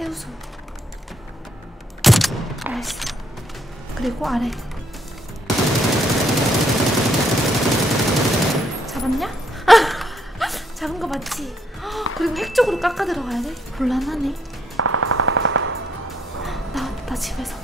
해우소. Nice. 그리고 아래. 잡았냐? 잡은 거 맞지? 그리고 핵 쪽으로 깎아 들어가야 돼? 곤란하네. 나왔다 집에서.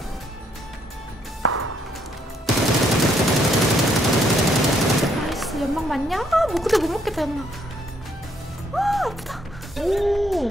Nice 연막 맞냐? 아, 뭐 근데 못 먹겠다 연막. 아 아프다. 오.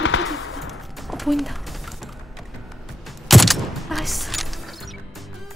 밑에도 있다. 어 보인다. Nice.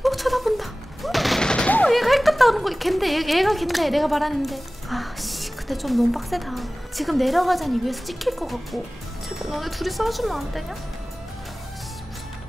어 쳐다본다. 어, 어 얘가 핵 갔다 오는 거 걘데 얘, 얘가 걘데 내가 말하는데. 아씨 근데 좀 너무 빡세다. 지금 내려가자니 위에서 찍힐 것 같고. 제발 너네 둘이 싸워주면 안 되냐? 씨, 무섭다.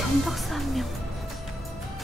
경박사 한 명.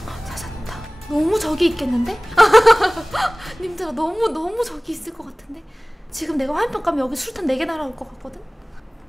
아, 찾았다. 너무 저기 있겠는데? 님들아 너무 너무 저기 있을 것 같은데? 지금 내가 화염병 까면 여기 수류탄 4개 날아올 것 같거든?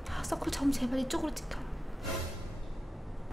아, 서클 점 제발 이쪽으로 찍혀라.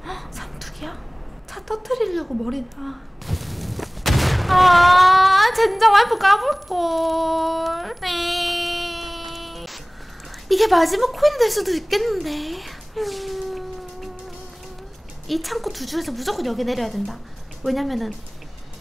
헉, 삼뚝이야? 차 터트리려고 머리 아. 아, 젠장 화염병 까볼걸. 네. 이게 마지막 코인이 될 수도 있겠는데. 음. 이 창고 두 줄에서 무조건 여기 내려야 된다. 왜냐면은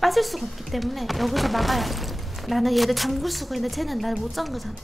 빠질 수가 없기 때문에 여기서 막아야 돼. 나는 얘를 잠글 수가 있는데 쟤는 날 못 잠그잖아.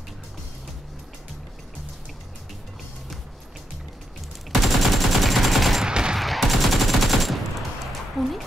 뭐니?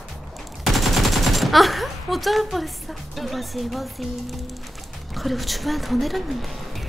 아, 못 잡을 뻔했어. 이거지, 이거지. 그리고 주변에 더 내렸는데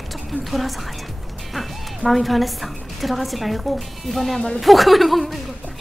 조금 돌아서 가자. 아, 마음이 변했어. 들어가지 말고 이번에야말로 보급을 먹는 거다.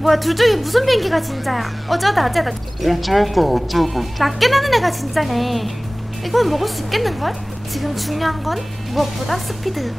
뭐야, 둘 중에 무슨 비행기가 진짜야? 어쩌다 어쩌다 어쩌다 어쩌다. 낮게 나는 애가 진짜네. 이건 먹을 수 있겠는걸? 지금 중요한 건 무엇보다 스피드.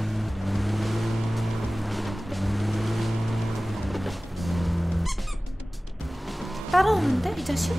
따라오는데 이 자식?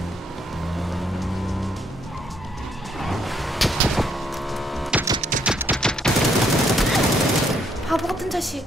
바보 같은 자식.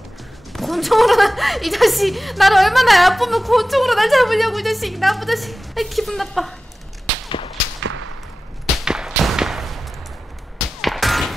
권총으로 나- 이 자식 나를 얼마나 아프면 권총으로 날 잡으려고 이 자식 나쁜 자식. 아이, 기분 나빠.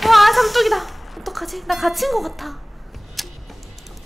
와 삼쪽이다. 어떡하지? 나 갇힌 것 같아.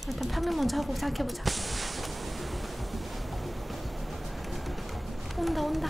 일단 파밍 먼저 하고 생각해보자. 온다 온다.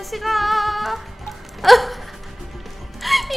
자식아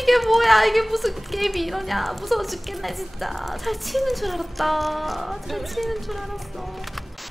이게 뭐야? 이게 무슨 게임이 이러냐? 무서워 죽겠네 진짜. 잘 치는 줄 알았다. 잘 치는 줄 알았어.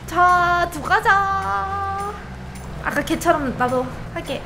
자 들어가자. 아까 걔처럼 나도 할게.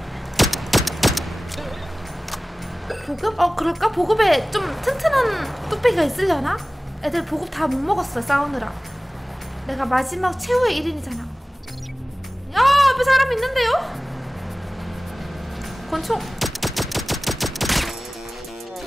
보급? 어 그럴까? 보급에 좀 튼튼한 뚝배기가 있으려나? 애들 보급 다 못 먹었어 싸우느라. 내가 마지막 최후의 1인이잖아. 야 앞에 사람 있는데요? 권총.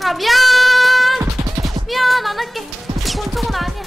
아 미안! 미안 안 할게. 권총은 아니야.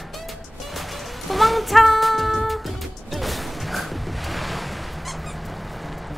도망쳐.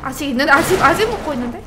아직 있는데? 아직 아직 먹고 있는데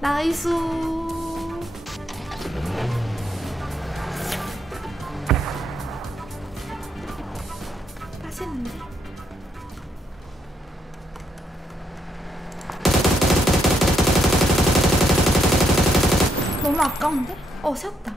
나이스. 빠지는데? 너무 아까운데? 어 세웠다.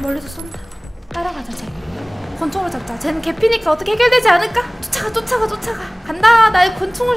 멀리서 쏜다. 따라가자 쟤. 권총으로 잡자. 쟤는 개피니까 어떻게 해결되지 않을까? 쫓아가 쫓아가 쫓아가. 간다 나의 권총을.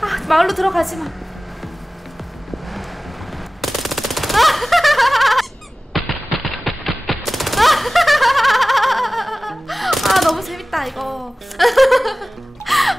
아 마을로 들어가지마. 아 너무 재밌다 이거.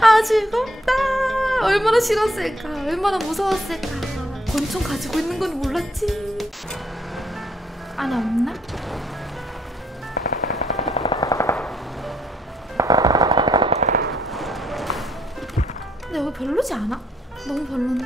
아 즐겁다. 얼마나 싫었을까. 얼마나 무서웠을까. 권총 가지고 있는 건 몰랐지. 안에 없나? 근데 여기 별로지 않아? 너무 별론데?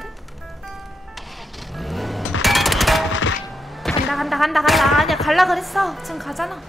간다 간다 간다 간다. 아니야 갈라 그랬어. 지금 가잖아.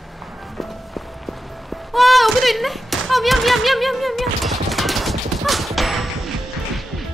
와 여기도 있네? 아 미안 미안 미안 미안 미안 미안.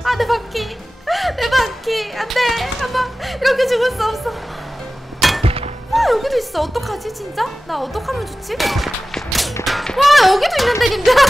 아내 바퀴. 내 바퀴. 안돼. 한번 이렇게 죽을 수 없어. 와 여기도 있어. 어떡하지 진짜? 나 어떡하면 좋지? 와 여기도 있는데 님들아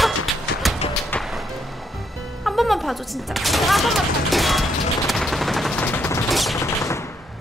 한 번만 봐줘 진짜. 진짜 한 번만 봐줘.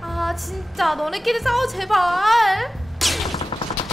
아 진짜. 너네끼리 싸워 제발.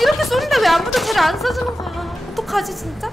이렇게 쏘는데 왜 아무도 쟤를 안 쏴주는 거야? 어떡하지 진짜?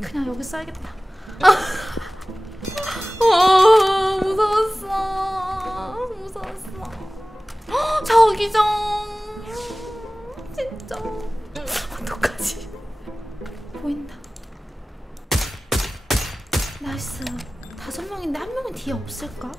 그냥 여기 써야겠다 헉, 자기장. 진짜. 어떡하지? 보인다. 나이스. 다섯 명인데 한 명은 뒤에 없을까?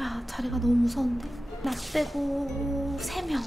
야 자리가 너무 무서운데 나 빼고 세 명.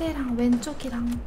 쟤랑 왼쪽이랑.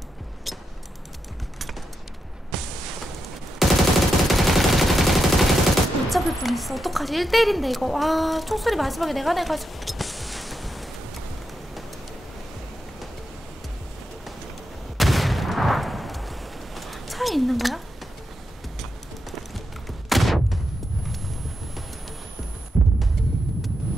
못 잡을 뻔했어. 어떡하지? 1대1인데 이거. 와 총소리 마지막에 내가 내가지고. 차에 있는 거야?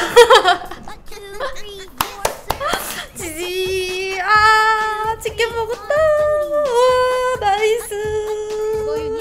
지지. 아 치킨 먹었다. 와, 나이스.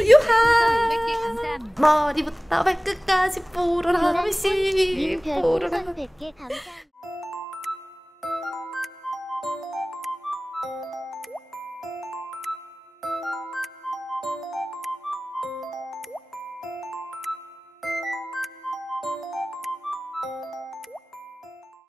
유하. 머리부터 발끝까지 뽀로라 별풍선 뽀로라